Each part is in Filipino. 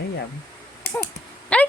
Ayan. Ay!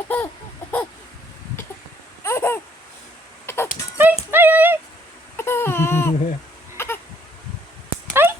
Ay! Ay! Ay! Ay! Ay! Ay!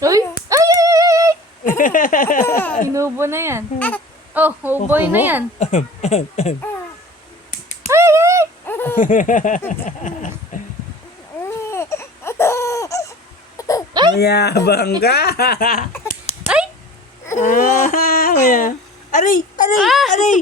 Ay! Ay! Ay! Inubo na yan. Oh, uboy na yan. Ay! Ay! Mayabang ka! Ay! ah, maya. Aray! Aray! Aray!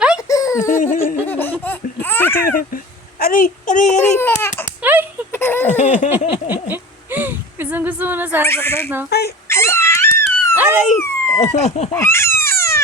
Ay! Aray! Aray! Aray! Ay! Gustong gusto mo na sasaktan, no? Ay! Aray!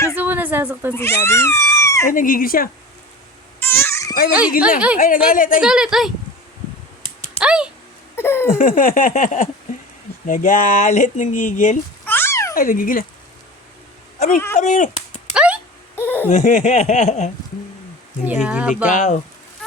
Gusto mo na sasaktan si Daddy? Ay, nagigil siya. Ay, nagigil na. Ay, nagalit. Ay, Nagalit, ay! Ay! nagalit, nagigil. Ay, nagigil na. Aray! Aray! Aray! Ay! Nagigil Yabang. ikaw.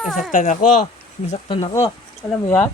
Nasaktan ako. Nasaktan ako. Alam mo yan?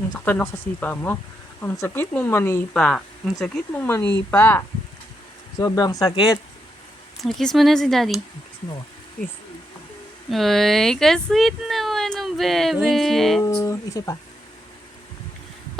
Nasaktan ako sa sipa mo. Ang sakit mong manipa. Ang sakit mong manipa. Sobrang sakit. Kiss mo na si Daddy. Kiss mo. Kiss. Ay, ka-sweet naman ng bebe. Thank you. Isa pa.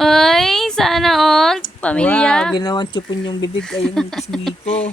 Ay, sana all. Wow, Pamilya. ginawan chupon yung bibig ay yung kismi ko.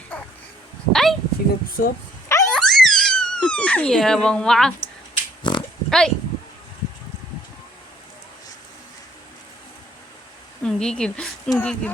Ay! Sinupsop. Yabang ma. Ay! Ang gigil. Ang gigil.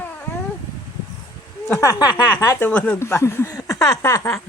Tumunog pa.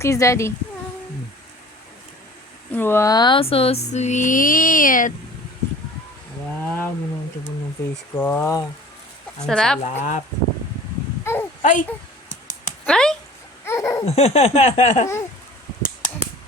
Kiss Daddy. Wow, so sweet. Wow, chupon yung face ko. Ang Sarap. sarap. Ay! Ay!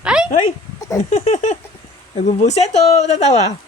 Ay! Ay! Nagbubuset o tatawa?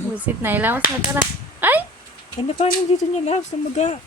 Busit na ilamos na tara. Ay! Ano pa nandito niya, Labs? Namaga.